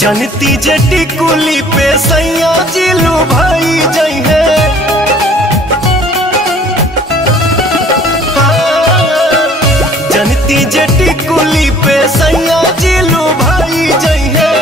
जनती जटी कुली पे सैया जिलू भाई जई है। जनती जटी कुली पे सैया जिलू भाई जई है।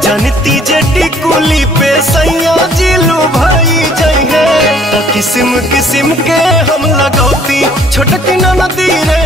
जनती जटी कुली पे सैया जिलू भाई जई है। तो किस्म किस्म के हम लगौती, छोटकी नदी रे।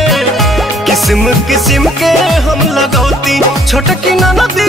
किस्म किस्म के हम लगौती, छोटकी नदी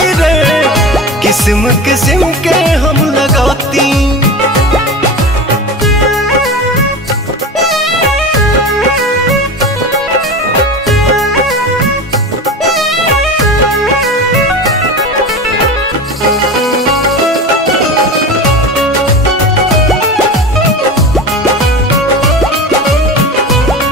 किस्म किस्म के हम लगौती?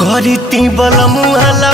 करती बलमुआला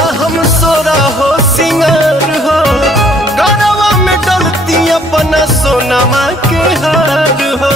के हार हो।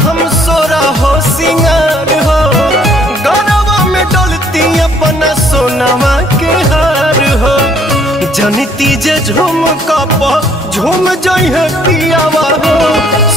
हम सोरा हो, सिंगार हो। गरवा में डलती अपना के हार हो। जनती जे झूम कप, झूम पियावा हो।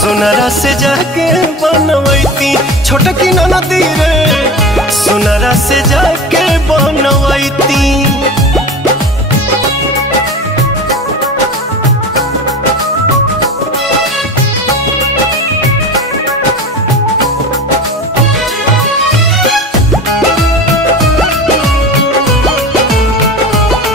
सोनरा से जाके बनवैती, छोटकी नदी रे। सोनरा से जाके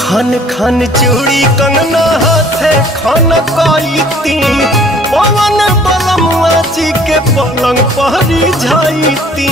खन खन चूड़ी कंगना हाथे खन काईती पवन बलमुआ जी के पलंग पहरी जाईती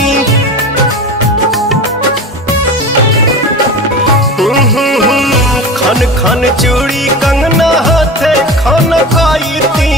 खन खन चूड़ी कंगना हाथे खन काईती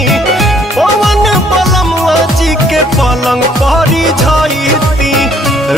पवन बलमुआ जी के पलंग पहरी जाती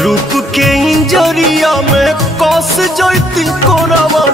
रूप के इंजरिया में कस जैती, कोरावा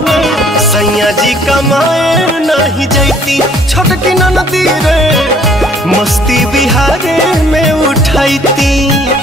सैया जी कमाए नहीं जैती। छोटकी नदी रे मस्ती बिहारे में उठैती।